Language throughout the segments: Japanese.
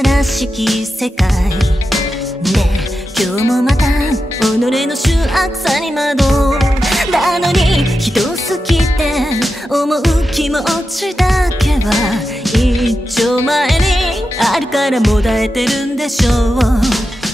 素晴らしき世界。で今日もまた己の醜悪さに惑う。なのに人好きって思う気持ちだけは一丁前にあるからもだえてるんでしょう。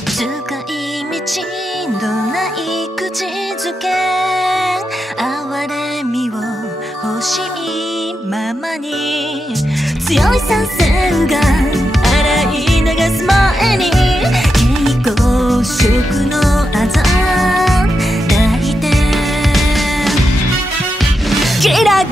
使い道のない口づけ。哀れみを欲しいままに。強い賛成が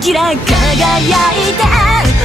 キラキラ輝いて